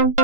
Hello,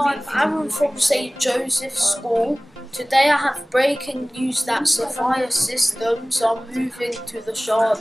I'm Aaron from St. Joseph's School. Today I have breaking news that Sapphire Systems are moving to the Shard.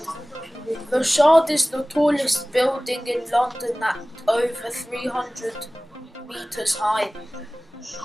The Shard is the tallest building in London at over 300 metres high.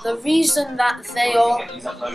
The reason that they are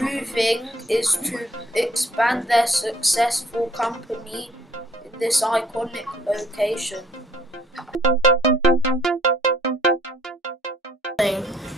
moving is to expand their successful company in this iconic location.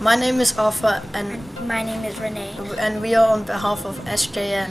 My name is Arthur and My name is Renee. and we are on behalf of SJN.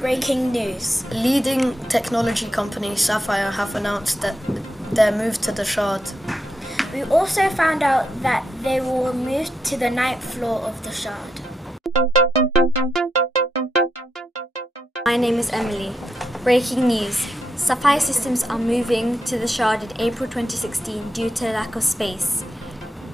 Breaking news. Leading technology company Sapphire have announced that their move to the Shard. We also found out that they will move to the ninth floor of the Shard. My name is Emily. Breaking news. Sapphire Systems are moving to the Shard in April 2016 due to lack of space.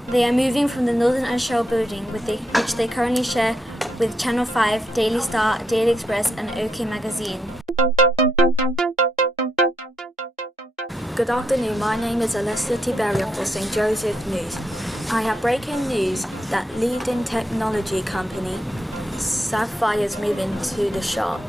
They are moving from the Northern Shell building, with the, which they currently share with Channel 5, Daily Star, Daily Express, and OK Magazine. Good afternoon, my name is Alessia Tiberio for St. Joseph News. I have breaking news that leading technology company Sapphire is moving to the Shard.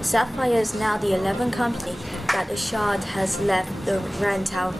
Sapphire is now the 11th company that the Shard has left the rent out.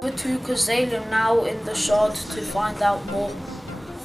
Over to Kazalia now in the Shard to find out more.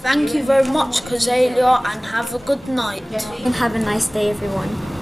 Thank you very much, Kazalia, and have a good night. And have a nice day, everyone.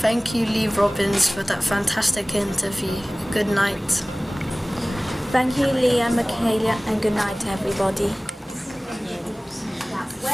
Thank you, Lee Robbins, for that fantastic interview. Good night. Thank you, Leah and Michaela, and good night to everybody.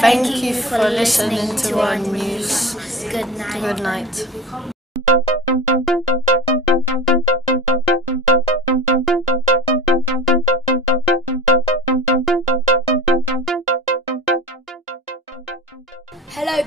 Thank you for listening to our news. Good night. Good night.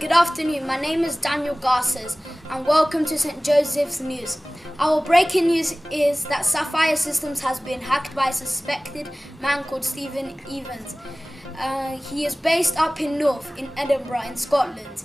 Good afternoon. My name is Daniel Garces and welcome to St. Joseph's News. Our breaking news is that Sapphire Systems has been hacked by a suspected man called Stephen Evans. Uh, he is based up in North, in Edinburgh, in Scotland.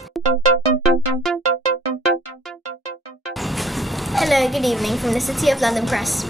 Hello, good evening from the City of London Press.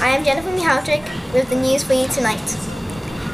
I am Jennifer Mihalczyk with the news for you tonight.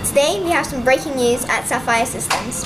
Today we have some breaking news at Sapphire Systems.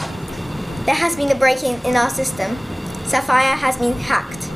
There has been a break-in in our system. Sapphire has been hacked.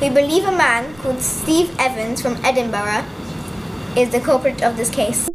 We believe a man called Steve Evans from Edinburgh is the culprit of this case.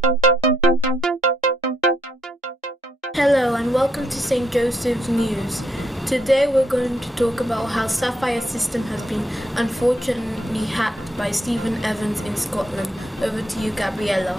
Hello and welcome to St. Joseph's News. Today we're going to talk about how Sapphire System has been unfortunately hacked by Stephen Evans in Scotland. Over to you, Gabriella.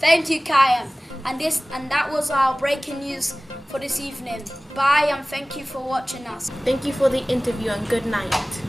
Thank you, Kaya. And this and that was our breaking news for this evening. Bye and thank you for watching us. Thank you for the interview and good night.